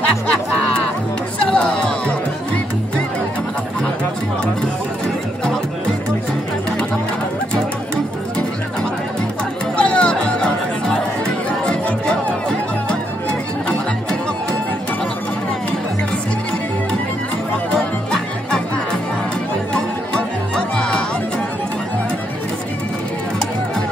Shalom.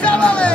¡Chámale!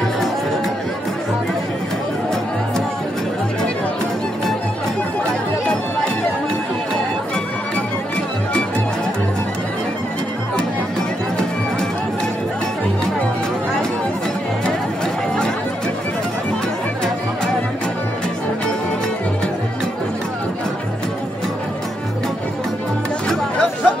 Let's.